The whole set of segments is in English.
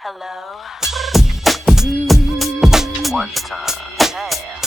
Hello. One time. Yeah.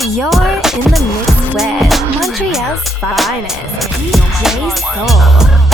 You're in the mix with Montreal's finest DJ Soul.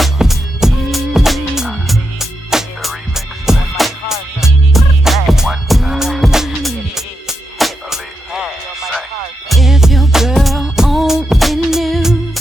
If your girl only knew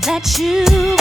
that you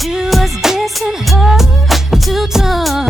She was dissing her two times.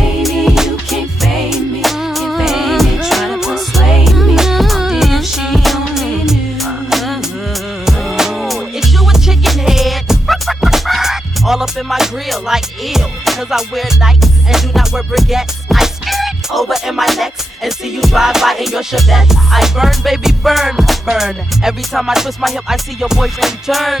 time I twist my hip, I see your boyfriend turn.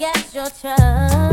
got your trust.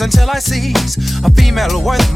until I seize a female worth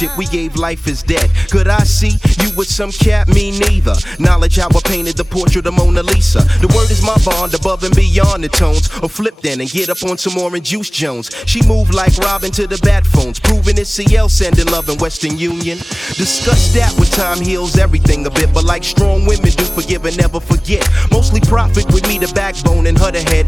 shit we gave life is dead. Could I see you with some cat? Me neither. Knowledge how I painted the portrait of Mona Lisa. The word is my bond above and beyond the tones. Or flip then and get up on some orange juice Jones. She moved like Robin to the bat phones, proving it's CL sending love in Western Union. Discuss that with time heals everything a bit, but like strong women do, forgive and never forget. Mostly profit with me the backbone and her the head.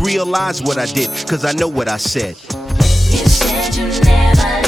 Realize what I did, cause I know what I said. You said you never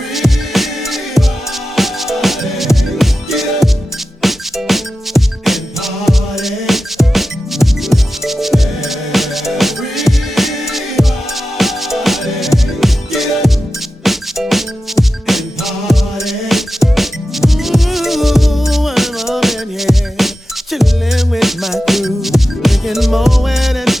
with my crew, drinking more and it's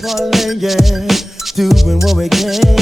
yeah, doing what we can.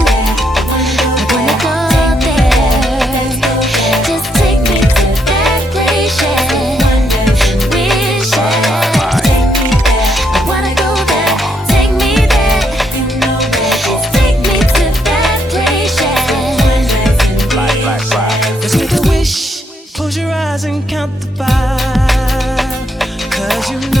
you know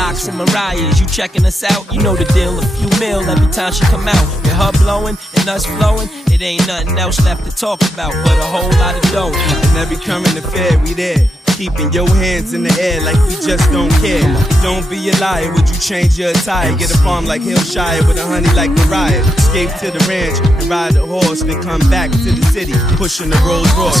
to about but a whole lot of dough. And every current affair, we there. Keeping your hands in the air like we just don't care. Don't be a liar, would you change your attire? Get a farm like Hillshire with a honey like Mariah. Escape to the ranch and ride a horse, then come back to the city, pushing the Rolls Royce.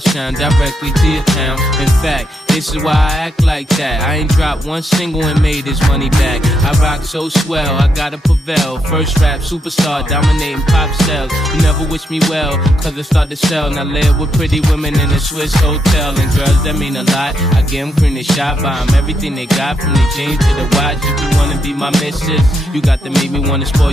Shine directly to your town. In fact, this is why I act like that. I ain't dropped one single and made this money back. I rock so swell, I gotta prevail. First rap superstar, dominating pop sales. You never wish me well, cause I start to sell. Now live with pretty women in a Swiss hotel. And girls that mean a lot. I give them cream, they shot by 'em. Everything they got from the jeans to the watch. If you wanna be my missus, you got to make me wanna spoil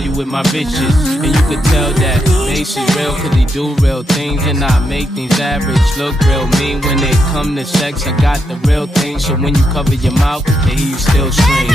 you with my riches. And you could tell that Mase is real, cause he do real things. And I make things average look real mean. When they come to sex, I got the real thing. So when you cover your mouth, they hear you still scream.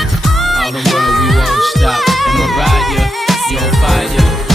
All the world, we won't stop. And Mariah, you on fire.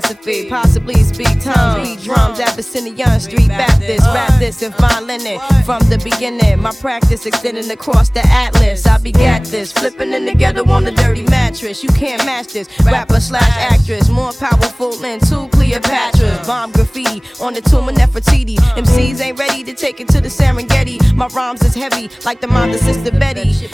Philosophy, possibly speak tongues, beat drums, Abyssinian Street Baptist, rap this and fine linen from the beginning. My practice extending across the atlas. I begat this, flipping in together on the dirty mattress. You can't match this. Rapper slash actress, more powerful than two Cleopatras. Bomb graffiti on the tomb of Nefertiti. MCs ain't ready to take it to the Serengeti. My rhymes is heavy like the mind of Sister Betty.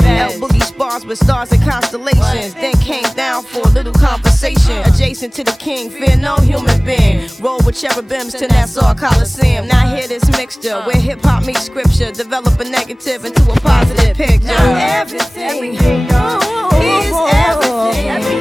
L Boogie spars with stars and constellations. Then came down for a little conversation. Adjacent to the king, fear no human being. Roll with cherubims to Nassau Coliseum. Now hear this mixture where hip hop meets scripture. Develop a negative into a positive picture. Now everything, is everything.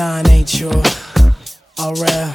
Nine ain't your Aurel,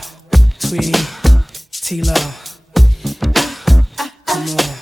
Tweety, T-Lo. Come on.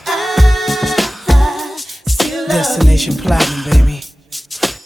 Destination Platinum, baby.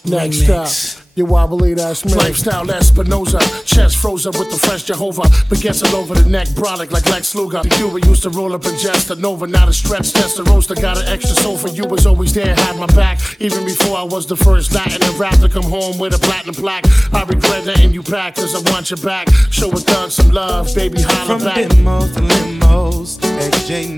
Next Remix. You wobbly ass man. Lifestyle Espinosa, chest frozen with the fresh Jehovah. Begets all over the neck, brolic like Lex Luger. The Cuba used to roll up and just a Nova, not a stretch, just a roaster. Got an extra soul for you, was always there, had my back. Even before I was the first Latin to rap to come home with a platinum plaque. I regret letting you back, cause I want you back. Show a thug some love, baby, holla From back. demos to limos, XJ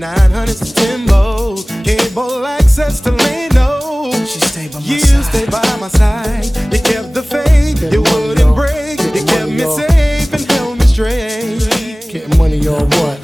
900s to Timbos, cable access to Leno. She stayed by my you side. stayed by my side. You kept the faith, you wouldn't break. You kept me y'all. safe and held me straight. Getting money or what?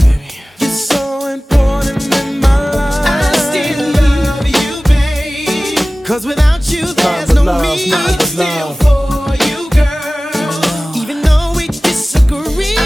You're so important in my life. I still love you, babe. Cause without you, there's no love, me. but Still for you, girl. Even though we disagree,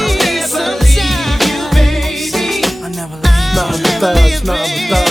sometimes. You, baby. Thugs, nothing but thugs. Cause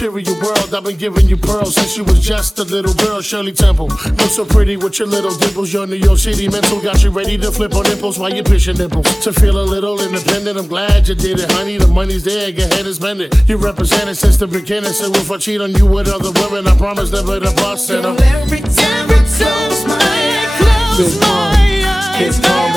material world, I've been giving you pearls since you was just a little girl. Shirley Temple, look so pretty with your little dimples. Your New York City mental got you ready to flip on nipples while you're pushing nipples. To feel a little independent, I'm glad you did it, honey. The money's there, go ahead and spend it. You represented since the beginning, so if I cheat on you with other women, I promise never to bust it. Every time I close my eyes, close my eyes,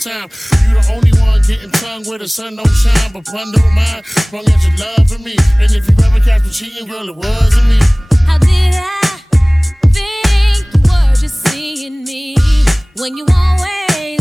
time. You the only one getting tongue where the sun don't shine, but Pun don't mind. Long as you loving me, and if you ever catch me cheating, girl, it wasn't me. How did I think you were just seeing me when you always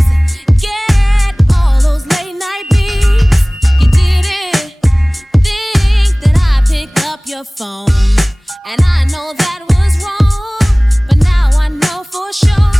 get all those late night beats? You didn't think that I pick up your phone, and I know that was wrong, but now I know for sure.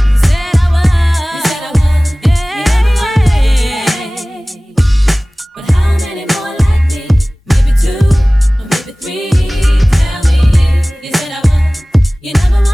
You number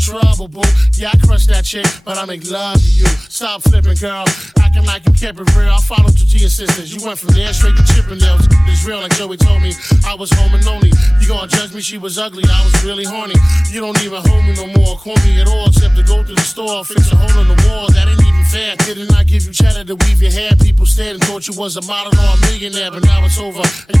trouble, boo. Yeah, I crushed that chick, but I make love to you. Stop flipping, girl. Acting like you kept it real. I followed your G sisters. You went from there straight to Chippendales. It's real, like Joey told me. I was home and lonely. You gonna judge me? She was ugly. I was really horny. You don't even hold me no more. Call me at all, except to go to the store, fix a hole in the wall. That ain't even fair. Didn't I give you cheddar to weave your hair? People stared and thought you was a model or a millionaire, but now it's over. And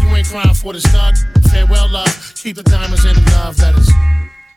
you ain't crying for the stud. Farewell, love. Keep the diamonds and the love letters.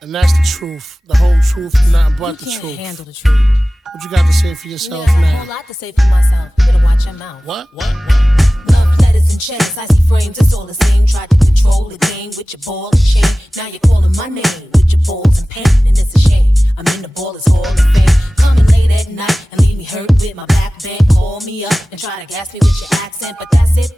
And that's the truth. The whole truth, nothing but the You can't truth. handle the truth. What you got to say for yourself Yeah, I have a whole lot to say for myself. You better watch your mouth. What? What? What? Love letters and checks, I see frames, it's all the same. Tried to control the game with your ball and chain. Now you're calling my name with your balls and pain, and it's a shame. I'm in the ballers hall of fame. Coming late at night and leave me hurt with my back bent. Call me up and try to gas me with your accent, but that's it,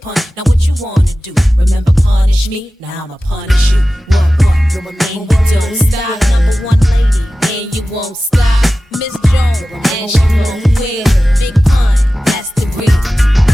Pun. Now what you wanna do? Remember punish me? Now I'ma punish you. What? What? And you don't stop. Number one lady, and you won't stop. Miss Jones, and she won't quit. Big Pun, that's the real.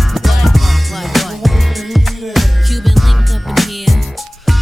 Cuban up in here.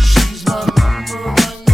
She's my number one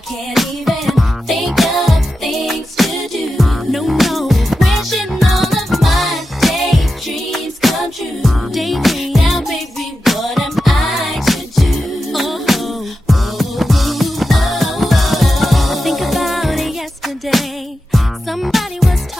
can't even think of things to do. No, no. Wishing all of my daydreams come true.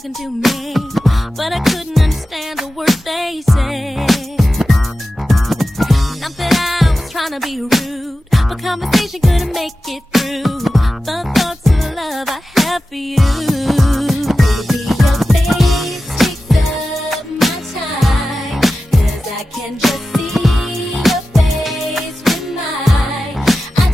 Talking to me, but I couldn't understand a word they said. Not that I was trying to be rude, but conversation couldn't make it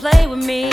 play with me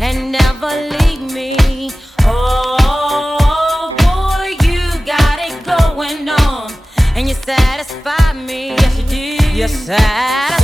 and never leave me. Oh, boy, you got it going on, and you satisfy me. Yes, you do. You satisfy.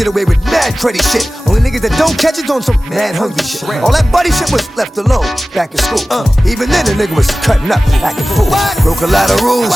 get away with mad crazy shit. Only niggas that don't catch it on some mad hungry shit. All that buddy shit was left alone back in school. Uh, even then, the nigga was cutting up, acting fool. Broke a lot of rules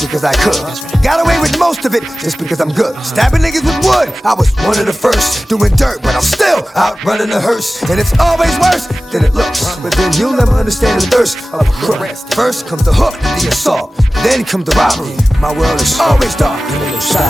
just because I could. Got away with most of it just because I'm good. Stabbing niggas with wood, I was one of the first. Doing dirt, but I'm still out running the hearse. And it's always worse than it looks. But then you'll never understand the thirst of a crook. First comes the hook, the assault, then comes the robbery. My world is always dark.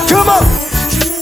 Come on!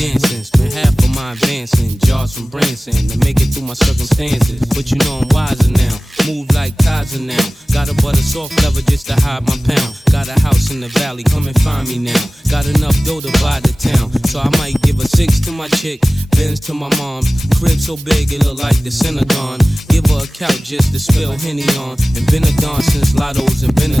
chick. Bends to my mom. Crib so big it look like the Synagogue. Give her a couch just to spill Henny on. And been a don since Lotto's and Benadon.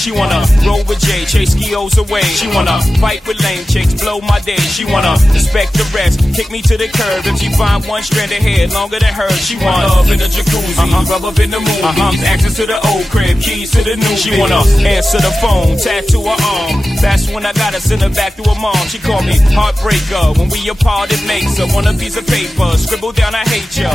She wanna roll with Jay, chase skios away. She wanna fight with lame chicks, blow my day. She wanna respect the rest, kick me to the curb. If she find one strand of hair longer than her, she wanna love in the jacuzzi, uh-huh. rub up in the moon, uh-huh. access to the old crib, keys to the new. She wanna answer the phone, tattoo her arm. That's when I gotta send her back to her mom. She called me heartbreaker. When we apart, it makes her on a piece of paper, scribble down I hate ya.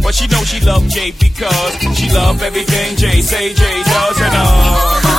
But she know she love Jay because she love everything Jay say Jay does and uh.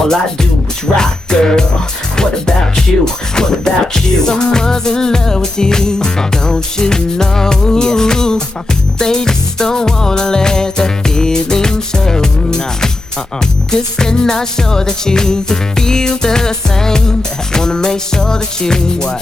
all I do is rock, girl. What about you? What about you? Someone's in love with you, don't you know? Yeah. They just don't wanna let that feeling show. Nah. Uh-uh. Cause they're not sure that you could feel the same. wanna make sure that you what?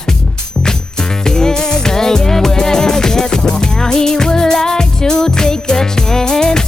feel yeah, the same yeah, way. Yeah, yeah. So now he would like to take a chance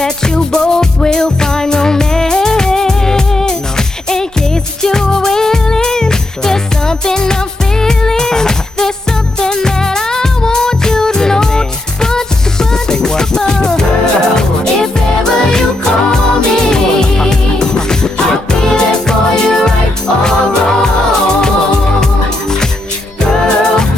bet you both will find romance.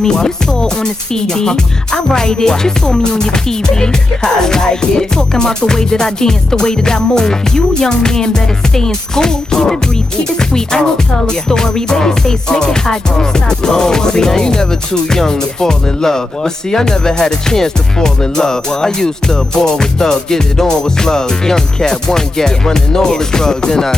Me. You saw on the CD. I write it. You saw me on your TV. I like it. We talking about the way that I dance, the way that I move. You young man better stay in school. Keep it brief, keep it sweet. I will tell a story. Babyface, make it hot. Don't stop the Oh, see, now you never too young to fall in love. But see, I never had a chance to fall in love. I used to ball with thugs, get it on with slugs. Young cat, one gap, running all the drugs. And I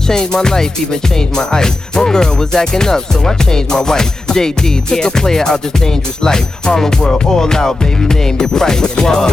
changed my life, even changed my ice. My girl was acting up, so I changed my wife. JD took a player out this dangerous life. Harlem World, all out, baby, name your price. Whoa.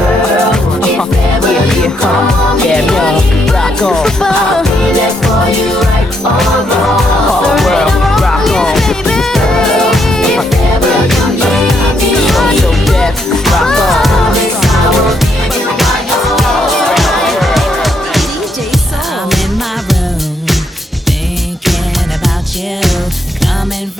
Yeah, yeah. Yeah, yo. Rock on. I'll be there for you right. Harlem World, rock on. If ever you need me, deaf, rock on.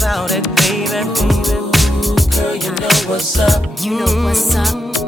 About it, baby. Ooh, girl, you know what's up. You know what's up.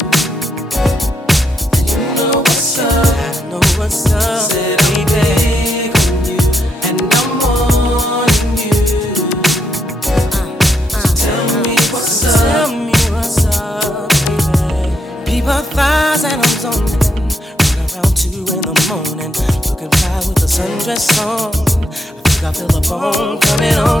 Sundress on. I think I feel a bone coming on.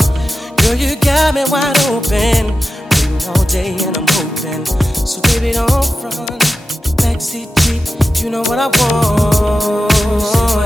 Girl, you got me wide open. Waiting all day and I'm hoping. So baby, don't front. Backseat Jeep, you know what I want.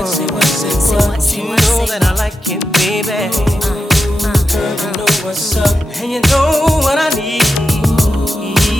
Say what, say what, say what. You know that I like it, baby. Uh, uh, girl, you uh. know what's up, and you know what I need.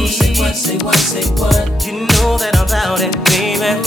Say what, say what, say what. You know that I'm about it, baby.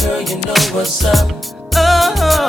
Girl, you know what's up. Uh,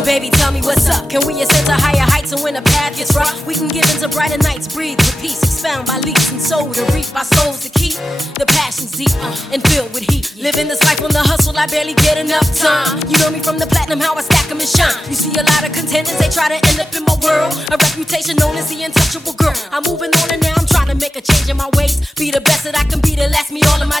baby, tell me what's up. Can we ascend to higher and when the path gets rough, we can give into brighter nights, breathe with peace, expound by leaps and soul to reap our souls to keep the passions deep uh, and filled with heat. Living this life on the hustle, I barely get enough time. You know me from the platinum, how I stack 'em and shine. You see a lot of contenders, they try to end up in my world. A reputation known as the untouchable girl. I'm moving on and now I'm trying to make a change in my ways. Be the best that I can be to last me all of my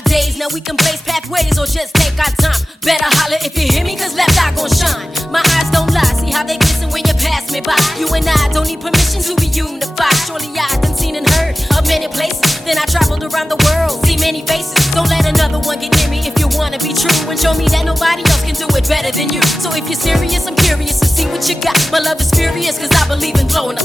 days. Now we can blaze pathways or just take our time. Better holler if you hear me, cause left eye gon' shine. My eyes don't lie, see how they glisten when you pass me by. You and I don't need permission to be unified. Surely I've been seen and heard of many places. Then I traveled around the world, see many faces. Don't let another one get near me if you wanna be true and show me that nobody else can do it better than you. So if you're serious, I'm curious to see what you got. My love is furious, cause I believe in blowing up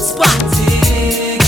spots.